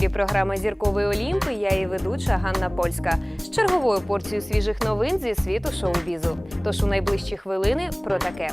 Ефірі програма Зірковий Олімп. Я її ведуча Ганна Польська з черговою порцією свіжих новин зі світу шоу-бізу. Тож у найближчі хвилини про таке.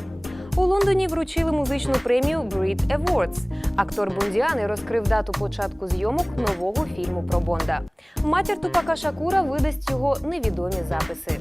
У Лондоні вручили музичну премію Brit Awards. Актор Бондіани розкрив дату початку зйомок нового фільму про Бонда. Матір Тупака Шакура видасть його невідомі записи.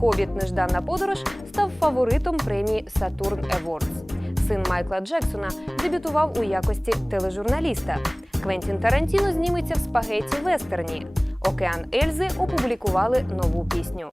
Хобіт Нежданна подорож став фаворитом премії Saturn Awards. Син Майкла Джексона дебютував у якості тележурналіста. Квентін Тарантіно зніметься в спагеті вестерні. Океан Ельзи опублікували нову пісню.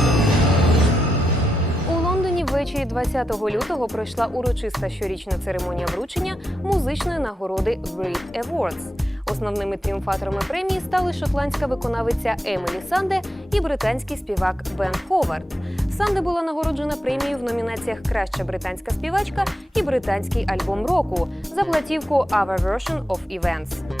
У Лондоні ввечері 20 лютого пройшла урочиста щорічна церемонія вручення музичної нагороди Brit Awards. Основними тріумфаторами премії стали шотландська виконавиця Емілі Санде і британський співак Бен Ховард. Санде була нагороджена премією в номінаціях Краща британська співачка і британський альбом року за платівку Our Version of Events.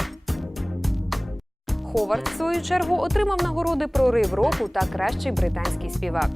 Ховард, в свою чергу, отримав нагороди Прорив року та кращий британський співак.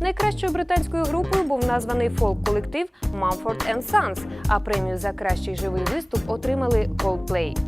Найкращою британською групою був названий фолк-колектив Mumford Sons, а премію за кращий живий виступ отримали Coldplay.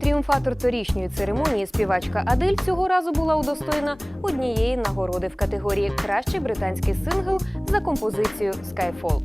Тріумфатор торічньої церемонії співачка Адель цього разу була удостоєна однієї нагороди в категорії Кращий британський сингл за композицію Skyfall.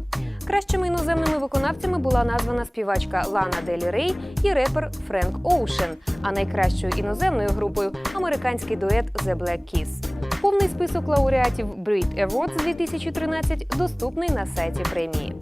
Кращими іноземними виконавцями була названа співачка Лана Делі Рей і репер Френк Оушен, а найкращою іноземною групою американський дует The Black Keys. Повний список лауреатів Brit Awards 2013 доступний на сайті премії.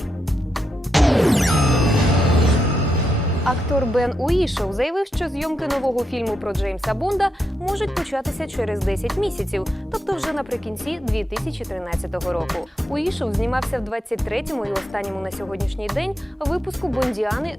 Актор Бен Уішов заявив, що зйомки нового фільму про Джеймса Бонда можуть початися через 10 місяців, тобто вже наприкінці 2013 року. Уішов знімався в 23-му і останньому на сьогоднішній день випуску Бондіани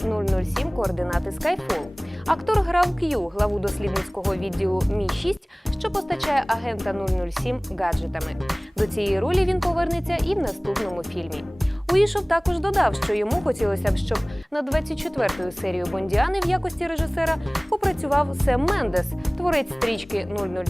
007 координати Skyfall. Актор грав К'ю, главу дослідницького відділу Мі 6 що постачає агента 007 гаджетами. До цієї ролі він повернеться і в наступному фільмі. Уішов також додав, що йому хотілося б, щоб на 24-ю серію Бондіани в якості режисера попрацював Сем Мендес, творець стрічки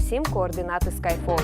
007 координати Skyfall.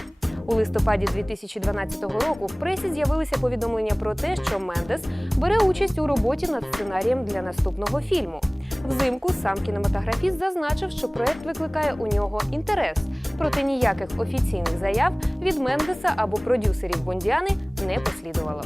У листопаді 2012 року в пресі з'явилися повідомлення про те, що Мендес бере участь у роботі над сценарієм для наступного фільму. Взимку сам кінематографіст зазначив, що проект викликає у нього інтерес, проте ніяких офіційних заяв від Мендеса або продюсерів Бондіани не послідувало.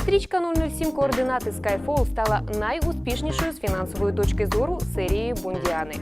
Стрічка 007 координати Skyfall стала найуспішнішою з фінансової точки зору серією Бондіани.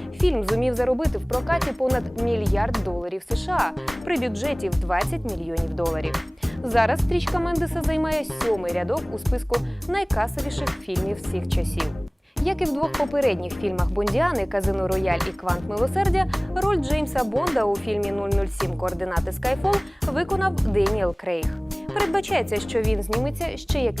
Фільм зумів заробити в прокаті понад мільярд доларів США при бюджеті в 20 мільйонів доларів. Зараз стрічка Мендеса займає сьомий рядок у списку найкасовіших фільмів всіх часів. Як і в двох попередніх фільмах Бондіани Казино Рояль і Квант Милосердя, роль Джеймса Бонда у фільмі 007 Координати Skyfall виконав Деніел Крейг. Передбачається, що він зніметься ще як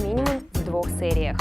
мінімум в двох серіях.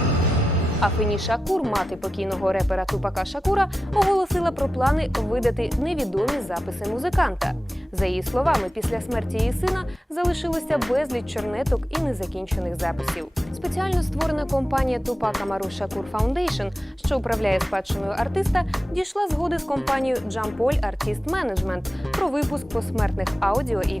Афені Шакур, мати покійного репера Тупака Шакура, оголосила про плани видати невідомі записи музиканта. За її словами, після смерті її сина залишилося безліч чорнеток і незакінчених записів. Спеціально створена компанія Тупак Амару Шакур Foundation, що управляє спадщиною артиста, дійшла згоди з компанією Джамполь Artist Management про випуск посмертних аудіо і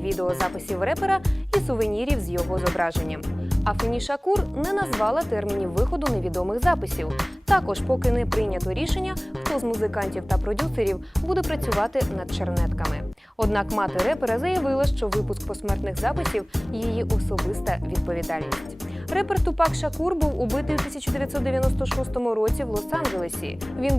відеозаписів репера і сувенірів з його зображенням. Афені Шакур не назвала термінів виходу невідомих записів. Також, поки не прийнято рішення, хто з музикантів та продюсерів буде працювати над чернетками. Однак мати репера заявила, що випуск посмертних записів її особиста відповідальність. Репер Тупак Шакур був убитий у 1996 році в Лос-Анджелесі. Він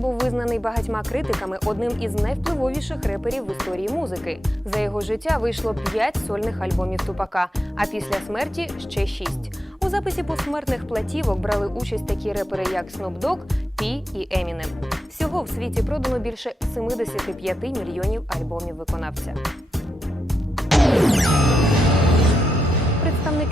був визнаний багатьма критиками одним із найвпливовіших реперів в історії музики. За його життя вийшло п'ять сольних альбомів Тупака, а після смерті ще шість. У записі посмертних платівок брали участь такі репери, як Dogg, Пі і Емінем. Всього в світі продано більше 75 мільйонів альбомів виконавця.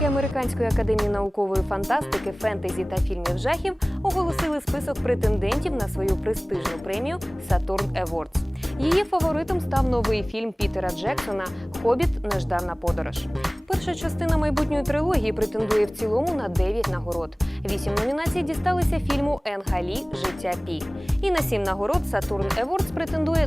Представники Американської академії наукової фантастики, фентезі та фільмів жахів оголосили список претендентів на свою престижну премію Saturn Awards. Її фаворитом став новий фільм Пітера Джексона Хобіт Нежданна подорож. Перша частина майбутньої трилогії претендує в цілому на 9 нагород. Вісім номінацій дісталися фільму Енгалі Життя Пі. І на сім нагород Saturn Awards претендує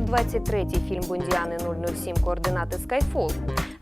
23-й фільм Бондіани 007 Координати Skyfall.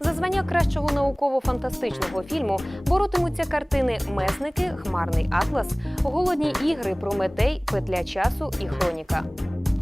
За звання кращого науково-фантастичного фільму боротимуться картини Месники, Хмарний Атлас, Голодні ігри, Прометей, Петля часу і Хроніка.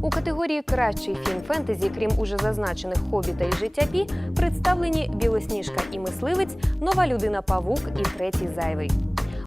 У категорії Кращий фільм фентезі, крім уже зазначених Хобіта і життя Пі, представлені Білосніжка і мисливець, Нова людина Павук і третій зайвий.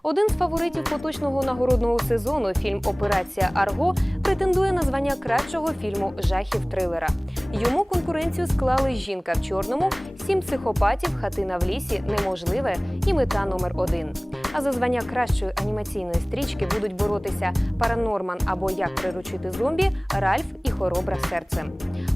Один з фаворитів поточного нагородного сезону, фільм Операція Арго, претендує на звання кращого фільму жахів трилера. Йому конкуренцію склали Жінка в чорному, Сім психопатів, Хатина в лісі, Неможливе і мета номер один. А за звання кращої анімаційної стрічки будуть боротися Паранорман або Як приручити зомбі, Ральф і Хоробра серце.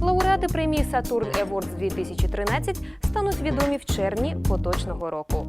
Лауреати премії Saturn Awards 2013 стануть відомі в червні поточного року.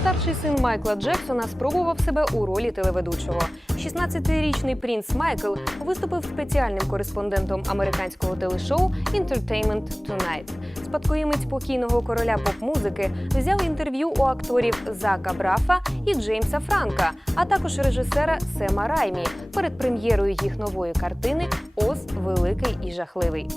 Старший син Майкла Джексона спробував себе у ролі телеведучого. 16-річний принц Майкл виступив спеціальним кореспондентом американського телешоу Entertainment Tonight. Спадкоємець покійного короля поп-музики взяв інтерв'ю у акторів Зака Брафа і Джеймса Франка, а також режисера Сема Раймі перед прем'єрою їх нової картини Оз Великий і жахливий.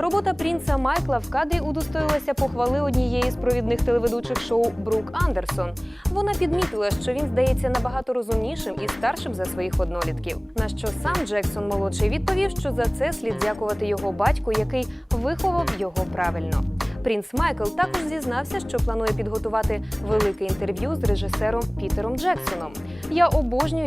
Робота принца Майкла в кадрі удостоїлася похвали однієї з провідних телеведучих шоу Брук Андерсон. Вона підмітила, що він здається набагато розумнішим і старшим за своїх однолітків. На що сам Джексон молодший відповів, що за це слід дякувати його батьку, який виховав його правильно. Принц Майкл також зізнався, що планує підготувати велике інтерв'ю з режисером Пітером Джексоном. Я обожнюю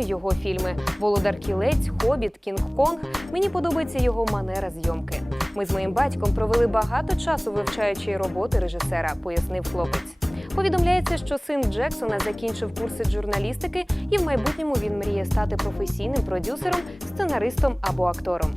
його фільми Володар Кілець, Хобіт, Кінг-Конг. Мені подобається його манера зйомки. Ми з моїм батьком провели багато часу вивчаючи роботи режисера, пояснив хлопець. Повідомляється, що син Джексона закінчив курси журналістики, і в майбутньому він мріє стати професійним продюсером, сценаристом або актором.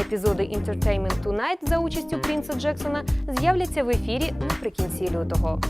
Епізоди Entertainment Tonight за участю Принца Джексона з'являться в ефірі наприкінці лютого.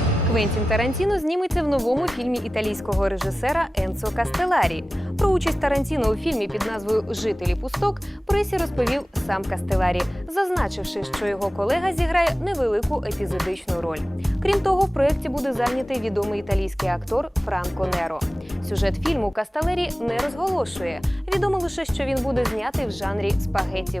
Квентін Тарантіно зніметься в новому фільмі італійського режисера Енцо Кастеларі. Про участь Тарантіно у фільмі під назвою Жителі пусток пресі розповів сам Кастеларі, зазначивши, що його колега зіграє невелику епізодичну роль. Крім того, в проєкті буде зайнятий відомий італійський актор Франко Неро. Сюжет фільму Кастелері не розголошує. Відомо лише, що він буде знятий в жанрі спагеті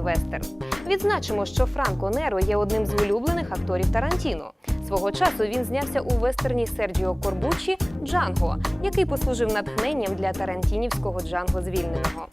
вестерн. Відзначимо, що Франко Неро є одним з улюблених акторів Тарантіно. Свого часу він знявся у вестерні Серджіо Корбучі Джанго, який послужив натхненням для тарантінівського Джанго звільненого.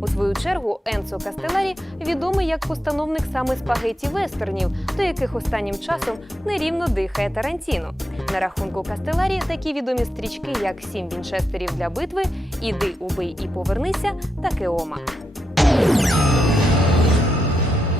У свою чергу Енцо Кастеларі відомий як постановник саме спагеті вестернів, до яких останнім часом нерівно дихає Тарантіно. На рахунку Кастеларі такі відомі стрічки, як Сім вінчестерів для битви, Іди, убий і повернися та Кеома.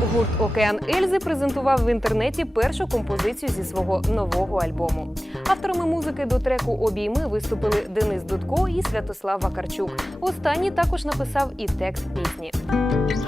Гурт Океан Ельзи презентував в інтернеті першу композицію зі свого нового альбому. Авторами музики до треку Обійми виступили Денис Дудко і Святослав Вакарчук. Останній також написав і текст пісні.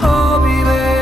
Oh,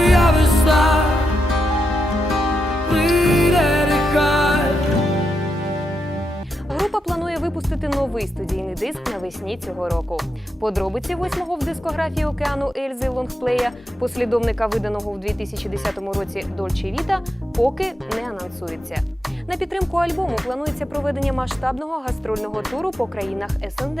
Група планує випустити новий студійний диск навесні цього року. Подробиці восьмого в дискографії океану Ельзи лонгплея, послідовника виданого в 2010 році Дольче Віта, поки не анонсуються. На підтримку альбому планується проведення масштабного гастрольного туру по країнах СНД.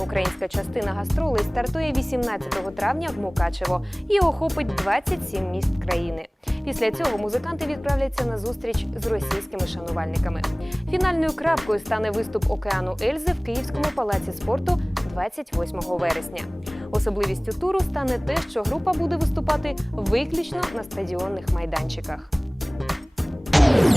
Українська частина гастролей стартує 18 травня в Мукачево і охопить 27 міст країни. Після цього музиканти відправляться на зустріч з російськими шанувальниками. Фінальною крапкою стане виступ океану Ельзи в Київському палаці спорту 28 вересня. Особливістю туру стане те, що група буде виступати виключно на стадіонних майданчиках.